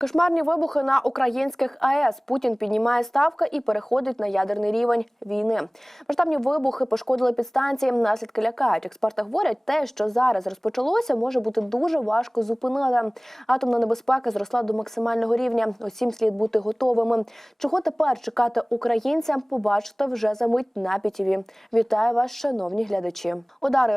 Кошмарні вибухи на українських АЕС. Путін піднімає ставки і переходить на ядерний рівень війни. Масштабні вибухи пошкодили підстанції. Наслідки лякають. Експерти говорять, те, що зараз розпочалося, може бути дуже важко зупинити. Атомна небезпека зросла до максимального рівня. Усім слід бути готовими. Чого тепер чекати українцям? Побачите вже за мить на ПІТІВІ. Вітаю вас, шановні глядачі. Удари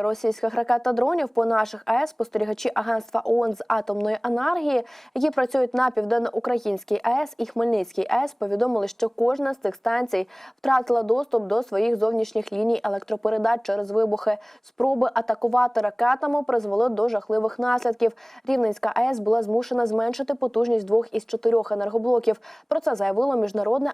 російських ракет та дронів по наших АЕС спостерігачі агентства ООН з атомної енергії, які працюють на південноукраїнській АЕС і Хмельницькій АЕС, повідомили, що кожна з цих станцій втратила доступ до своїх зовнішніх ліній електропередач через вибухи. Спроби атакувати ракетами призвели до жахливих наслідків. Рівненська АЕС була змушена зменшити потужність двох із чотирьох енергоблоків. Про це заявило міжнародне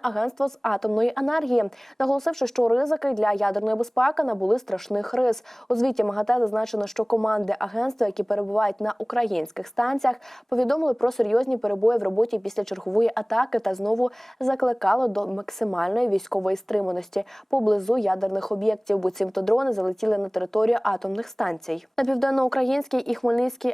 агентство з атомної енергії, наголосивши, що ризики для ядерної безпеки набули страшних рис. У звіті МАГАТЕ зазначено, що команди агентства, які перебувають на українських станціях, повідомили про серйозні перебої в роботі після чергової атаки та знову закликали до максимальної військової стриманості поблизу ядерних об'єктів. Буцімто дрони залетіли на територію атомних станцій. На південноукраїнській і Хмельницькій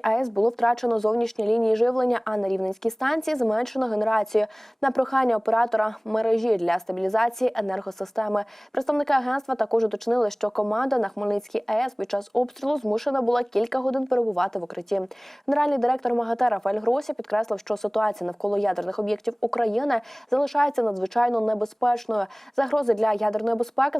АЕС було втрачено зовнішні лінії живлення, а на рівненській станції зменшено генерацію на прохання оператора мережі для стабілізації енергосистеми. Представники агентства також уточнили, що команда на Хмельницькій АЕС під час обстрілу змушена була кілька годин перебувати в укритті. Генеральний директор МАГАТЕ Рафаель Гросі підкреслив, що ситуація навколо ядерних об'єктів України залишається надзвичайно небезпечною. Загрози для ядерної безпеки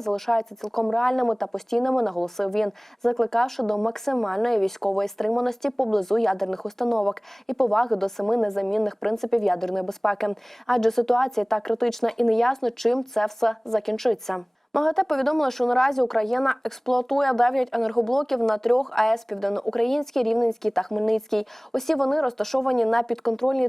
залишаються цілком реальними та постійними, наголосив він, закликавши до максимальної військової стриманості поблизу ядерних установок і поваги до семи незамінних принципів ядерної безпеки. Адже ситуація так критична і неясно, чим це все закінчиться. МАГАТЕ повідомила, що наразі Україна експлуатує 9 енергоблоків на трьох АЕС Південноукраїнській, Рівненській та Хмельницькій. Усі вони розташовані на підконтрольній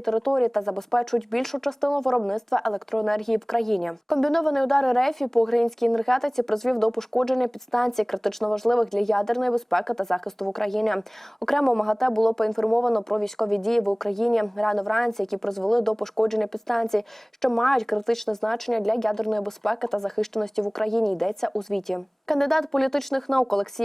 території та забезпечують більшу частину виробництва електроенергії в країні. Комбінований удар РФ по українській енергетиці призвів до пошкодження підстанцій, критично важливих для ядерної безпеки та захисту в Україні. Окремо МАГАТЕ було поінформовано про військові дії в Україні рано вранці, які призвели до пошкодження підстанцій, що мають критичне значення для ядерної безпеки та захищеності в Україні. Йдеться у звіті. Кандидат політичних наук Олексій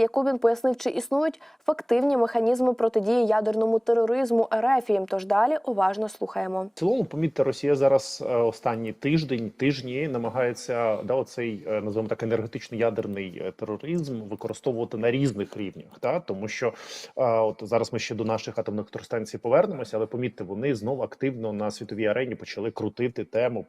Якубін пояснив, чи існують фактивні механізми протидії ядерному тероризму РФ. Тож далі уважно слухаємо. В цілому, помітьте, Росія зараз е, останній тиждень, тижні намагається да, оцей е, називаємо так енергетичний ядерний е, тероризм використовувати на різних рівнях. Да? Тому що от зараз ми ще до наших атомних електростанцій повернемося, але помітьте, вони знову активно на світовій арені почали крутити тему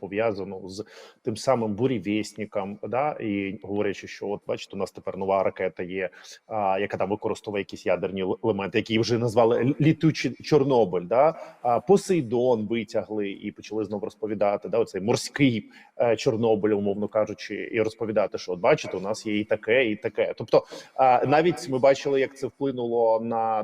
пов'язану з тим самим бурєвєсніком, да і говорячи, що от бачите, у нас тепер нова ракета є, а, яка там використовує якісь ядерні елементи, які вже назвали літучий Чорнобиль. Да? А, Посейдон витягли і почали знову розповідати. Да, оцей морський е, Чорнобиль, умовно кажучи, і розповідати, що от бачите, у нас є і таке, і таке. Тобто, а, навіть ми бачили, як це вплинуло на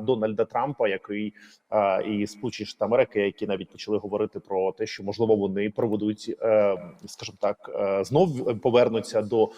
Дональда Трампа, який а, і Сполучені Штати Америки, які навіть почали говорити про те, що можливо вони проведуть, е, скажімо так, е, знов повернуться до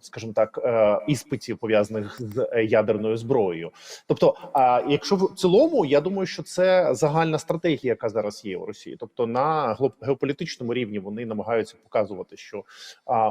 скажімо так, е, іспитів пов'язаних з е, ядерною зброєю. Тобто, а якщо в цілому, я думаю, що це загальна стратегія, яка зараз є у Росії. Тобто на геополітичному рівні вони намагаються показувати, що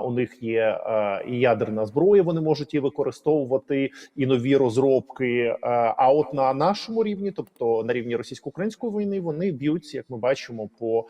у них є і ядерна зброя, вони можуть її використовувати, і нові розробки. А, а от на нашому рівні, тобто на рівні російсько-української війни, вони б'ються, як ми бачимо, по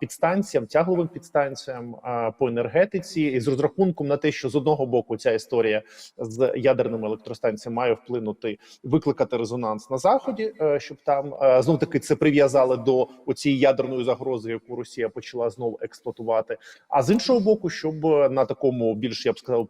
підстанціям, тягловим підстанціям, по енергетиці, і з розрахунком на те, що з одного боку ця історія з ядерними електростанціями має вплинути, викликати резонанс на заході, е, щоб там знов таки це прив'язали до оцієї ядерної загрози, яку Росія почала знову експлуатувати. А з іншого боку, щоб е, на такому більш я б сказав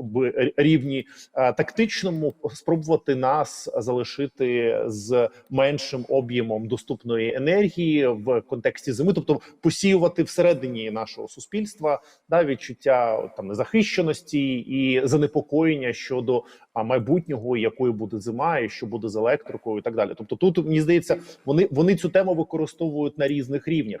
рівні е, тактичному спробувати нас залишити з меншим об'ємом доступної енергії в контексті зими, тобто посіювати всередині нашого суспільства да, відчуття там незахищеності і занепокоєння щодо майбутнього, якою буде зима, і що буде з електрикою, і так далі. Тобто, тут мені здається, вони вони цю тему використовують на різних рівнях.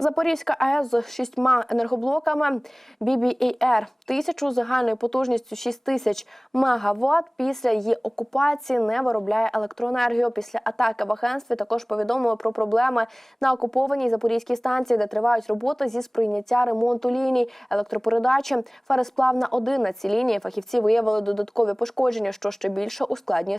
Запорізька АЕС з шістьма енергоблоками BBAR тисячу загальною потужністю 6 тисяч мегаватт після її окупації не виробляє електроенергію. Після атаки в агентстві також повідомили про проблеми на окупованій запорізькій станції, де тривають роботи зі сприйняття ремонту ліній електропередачі. Фересплавна один на цій лінії фахівці виявили додаткові пошкодження, що ще більше ускладнює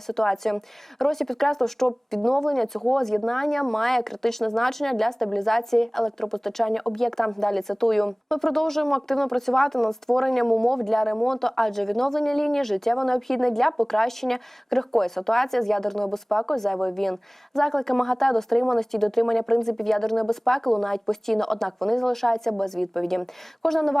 ситуацію. Росі підкреслив, що відновлення цього з'єднання має критичне значення для стабілізації електропостачання об'єкта. Далі цитую: ми продовжуємо активно працювати над створенням умов для ремонту, адже відновлення лінії життєво необхідне для покращення крихкої ситуації з ядерною безпекою. Заявив він. Заклики МАГАТЕ до стриманості і дотримання принципів ядерної безпеки лунають постійно, однак вони залишаються без відповіді. Кожна нова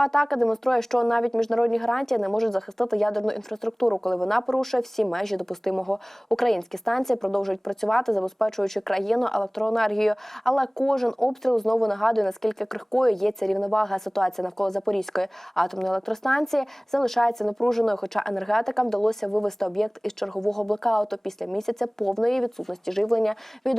атака демонструє, що навіть міжнародні гарантії не можуть захистити ядерну інфраструктуру, коли вона порушує всі межі допустимого. Українські станції продовжують працювати, забезпечуючи країну електроенергією. Але кожен обстріл знову нагадує, наскільки крихкою є ця рівновага. Ситуація навколо Запорізької атомної електростанції залишається напруженою, хоча енергетикам вдалося вивести об'єкт із чергового блекауту після місяця повної відсутності живлення від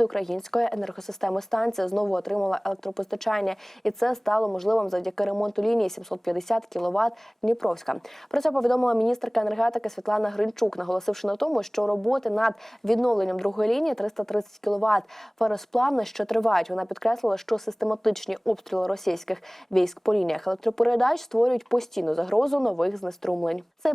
української енергосистеми. Станція знову отримала електропостачання, і це стало можливим завдяки ремонту лінії 750 кВт Дніпровська. Про це повідомила міністерка енергетики Світлана Гринчук, наголосивши на тому, що роботи над відновленням другої лінії 330 кВт феросплавна ще тривають. Вона підкреслила, що систематичні обстріли російських військ по лініях електропередач створюють постійну загрозу нових знеструмлень. Цей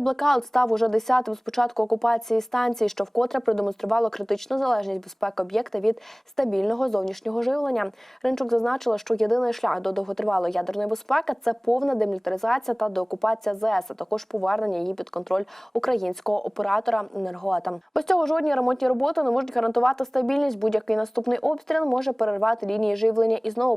блекаут став уже десятим з початку окупації станції, що вкотре продемонструвало критичну залежність безпеки об'єкта від стабільного зовнішнього живлення. Ринчук зазначила, що єдиний шлях до довготривалої ядерної безпеки це повна демілітаризація та деокупація ЗС, також повернення її під контроль українського оператора «Енергоатом». Без цього жодні ремонтні роботи не можуть гарантувати стабільність. Будь-який наступний обстріл може перервати лінії живлення і знову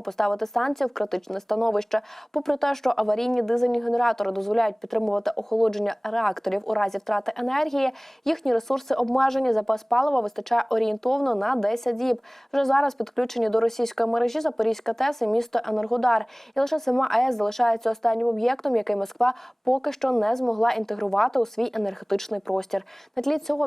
поставити станцію в критичне становище. Попри те, що аварійні дизельні генератори дозволяють підтримувати охолодження реакторів у разі втрати енергії, їхні ресурси обмежені. Запас палива вистачає орієнтовно на 10 діб. Вже зараз підключені до російської мережі Запорізька ТЕС і місто Енергодар. І лише сама АЕС залишається останнім об'єктом, який Москва поки що не змогла інтегрувати у свій енергетичний простір. На тлі цього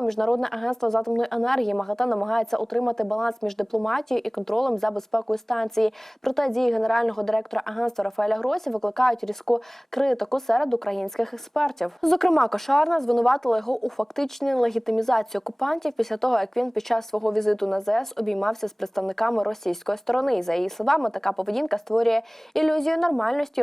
міжнародне агентство з атомної енергії МАГАТЕ намагається утримати баланс між дипломатією і контролем за безпекою станції. Проте дії генерального директора агентства Рафаеля Гросі викликають різку критику серед українських експертів. Зокрема, Кошарна звинуватила його у фактичній легітимізації окупантів після того, як він під час свого візиту на ЗС обіймався з представниками російської сторони. За її словами, така поведінка створює ілюзію нормальності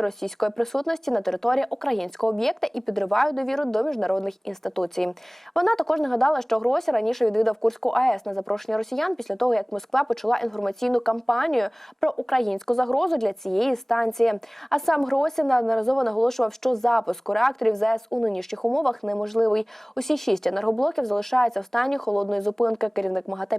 російської присутності на території українського об'єкта і підриває довіру до міжнародних інституцій. Вона також нагадала, що Гросі раніше відвідав Курську АЕС на запрошення росіян після того, як Москва почала інформаційну кампанію про українську загрозу для цієї станції. А сам Гросі неодноразово наголошував, що запуск реакторів ЗАЕС у нинішніх умовах неможливий. Усі шість енергоблоків залишаються в стані холодної зупинки. Керівник МАГАТЕ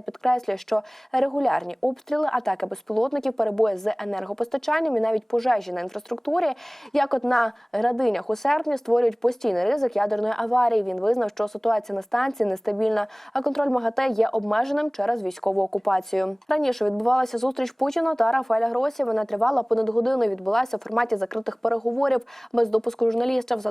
підкреслює, що регулярні обстріли, атаки безпілотників, перебої з енергопостачанням і навіть пожежі на інфраструктурі, як от на градинях у серпні, створюють постійний ризик ядерної аварії. Він визнав, що ситуація на станції нестабільна, а контроль МАГАТЕ є обмеженим через військову окупацію. Раніше відбувалася зустріч Путіна та Рафаеля Гросі. Вона тривала понад годину. Відбулася в форматі закритих переговорів без допуску журналістів. За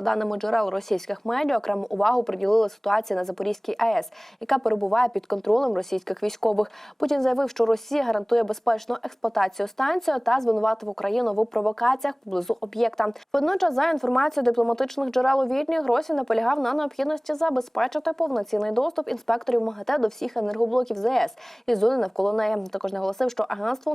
даними джерел російських медіа, окрему увагу приділили ситуації на Запорізькій АЕС, яка перебуває під контролем російських військових. Путін заявив, що Росія гарантує безпечну експлуатацію станції та звинуватив Україну в провокаціях поблизу об'єкта. Водночас, за інформацією дипломатичних джерел у Відні, Гросі наполягав на необхідності забезпечити повноцінний доступ інспекторів МАГАТЕ до всіх енергоблоків ЗС і зони навколо неї. Також наголосив, що агентство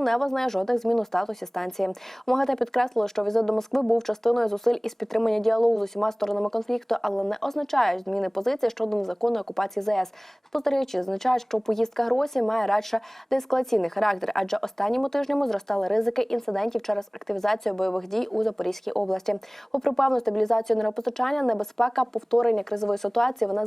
не визнає жодних змін у статусі станції. МАГАТЕ підкреслило, що візит до Москви був частиною зусиль із підтримання діалогу з усіма сторонами конфлікту, але не означає зміни позиції щодо незаконної окупації ЗС. Спостерігачі зазначають, що поїздка Гросі має радше деескалаційний характер, адже останніми тижнями зростали ризики інцидентів через активізацію бойових дій у Запорізькій області. Попри певну стабілізацію енергопостачання, небезпека повторення кризової ситуації вона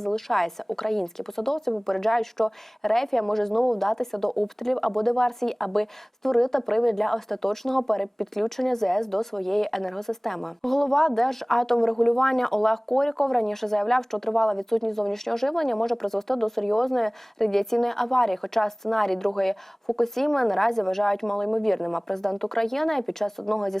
залишається. Українські посадовці попереджають, що Рефія може знову вдатися до обстрілів або диверсій, аби створити привід для остаточного перепідключення ЗС до своєї енергосистеми. Голова Держатомрегулювання Олег Коріков раніше заявляв, що тривала відсутність зовнішнього живлення може призвести до серйозної радіаційної аварії. Хоча сценарій другої Фукусіми наразі вважають малоймовірним. А президент України під час одного зі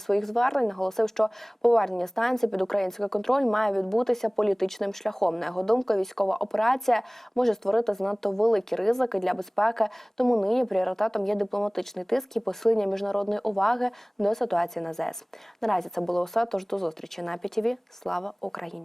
своїх звернень наголосив, що повернення станції під український контроль має відбутися політичним шляхом. На його думку, військова операція може створити занадто великі ризики для безпеки. Тому нині пріоритетом є дипломатичний тиск і посилення міжнародної уваги до ситуації на ЗС. Наразі це було все. Тож до зустрічі на ПІТІВІ. Слава Україні!